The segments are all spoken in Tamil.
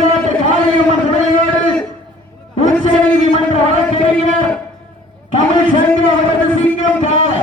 தமிழ்நாட்டு காலையம்மன் துணையோடு உச்ச நீதிமன்ற வழக்கறிஞர் தமிழ் சங்கம் அவரது சிங்கம் காலை.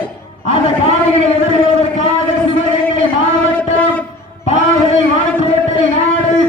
அந்த காலையை எதிர்கொள்வதற்காக சிவகங்கை மாவட்டம் பாவனை வாக்குவட்டை நாடு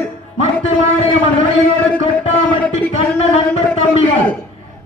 மத்து மாரியம்மன் கொட்டாமட்டி கண்ண நண்பர் தம்பிகள்.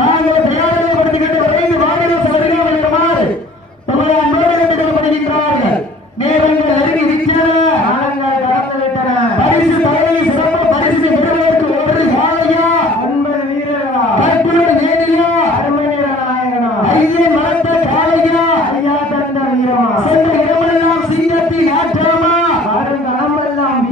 தாங்கள் தயாரிப்படுத்திக்கிட்டு விரைந்து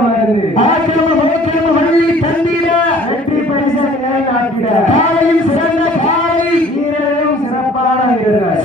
ஆக்கிரம மோக்கிரம வள்ளி தந்திட வெற்றி பரிசை நிலைநாட்டிட காலையும் சிறந்த காலை வீரரும் சிறப்பான வீரர்கள்.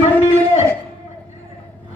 கௌரிப்பட்டி மண்ணிலே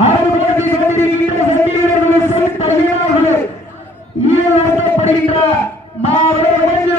அறுபத்தி கொண்டிருக்கின்ற சண்டிகர்கள் செலுத்த ஈடுபடுத்தப்படுகின்ற மாவட்ட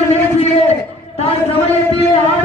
நிகழ்ச்சியிலே தான் சமயத்திலே ஆட